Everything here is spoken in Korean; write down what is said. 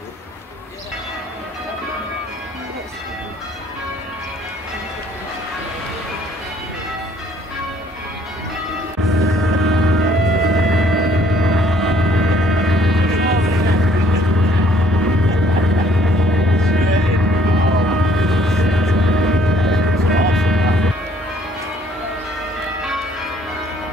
Yes.